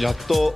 やっと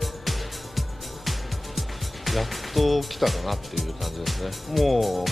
やっと来たかなっていう感じですね。もう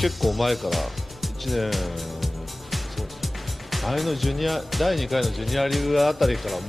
結構前から1年そうです前のジュニア第2回のジュニアリーグあたりからも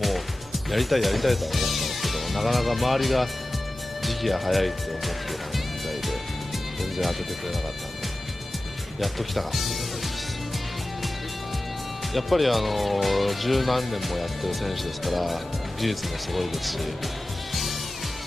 うやりたいやりたいとは思ってますけどなかなか周りが時期が早いって思ってたみたいで全然当ててくれなかったんでやっと来たかっていう感じです。やっぱりあの十何年もやってる選手ですから技術もすごいですし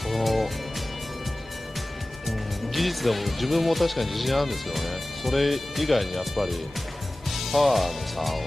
その、うん、技術でも自分も確かに自信あるんですけどね。それ以外にやっぱりパワーの差を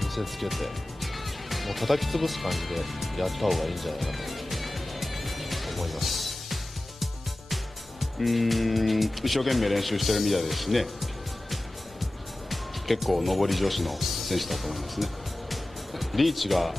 見せつけてもう叩き潰す感じでやった方がいいんじゃないかと思います。うーん。一生懸命練習してるみたいですしね。結構上り女子の選手だと思いますね。リーチが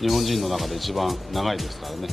日本人の中で一番長いですからね。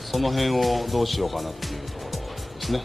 その辺をどうしようかなっていうところですね。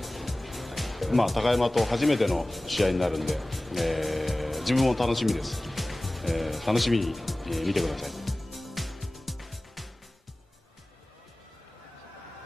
まあ高山と初めての試合になるんで、えー自分も楽しみです、えー楽しみに、見てください。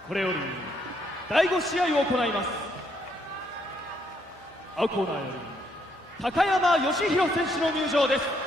これより第5試合を行います。青コーナーより高山義弘選手の入場です。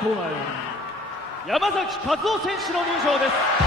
コーナーよ。り山崎和夫選手の入場です。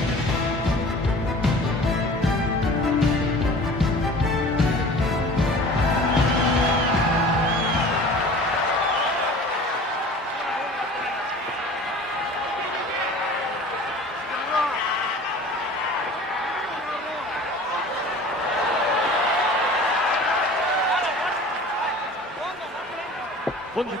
本日の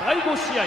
第5試合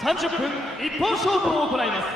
30分一本勝負を行います。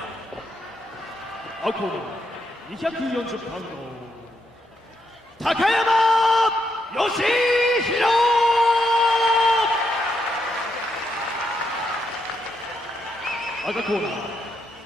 青コーナー240パウンド高山義弘赤コーナー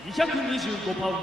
225パウンド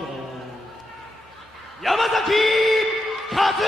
山崎和夫。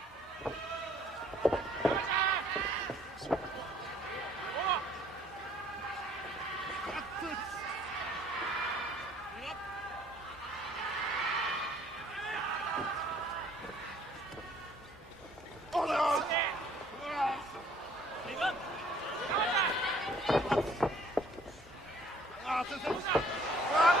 Ah,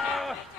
Yeah.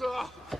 是。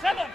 Seven.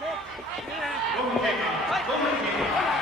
Six. Six. Six.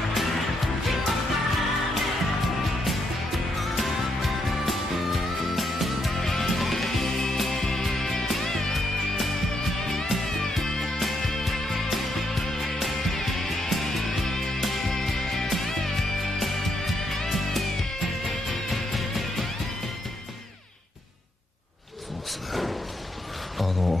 あの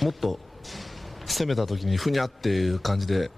もっと攻めた時にふにゃっていう感じで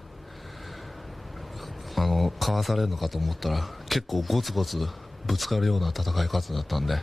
あのかわされるのかと思ったら結構ゴツゴツぶつかるような戦い方だったんで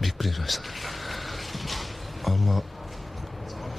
びっくりしました。あんま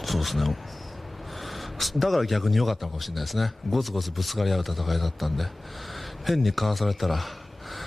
そうですね。だから逆に良かったのかもしれないですね。ゴツゴツぶつかり合う戦いだったんで変にかわされたら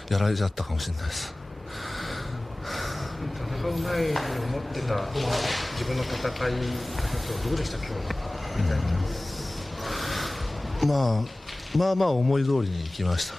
やられちゃったかもしれないです。前に思ってた自分の戦い方とどうでした？今日みたいなまあまあまあ思い通りにいきました。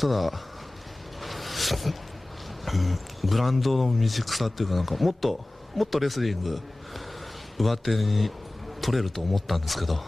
ただ、うん、グランドの未熟さっていうかなんかもっともっとレスリング上手に取れると思ったんですけど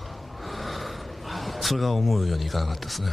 それが思うようにいかなかったですね。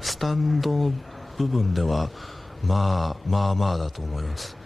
スタンドの部分ではまあまあまあだと思います。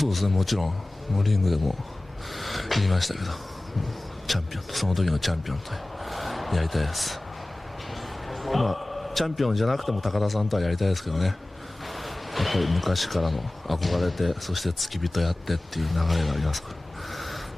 そうですねもちろん。もうリングでも言いましたけど。チャンピオン。とその時のチャンピオンとやりたいです。まあチャンピオンじゃなくても高田さんとはやりたいですけどね。やっぱり昔からの憧れてそして付き人やってっていう流れがありますから。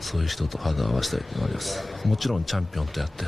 そういう人と肌を合わせたいというのがあります。もちろんチャンピオンとやって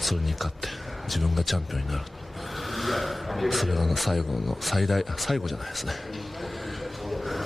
それに勝って自分がチャンピオンになる。それが最後の最大最後じゃないですね。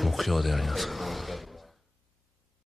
目標であります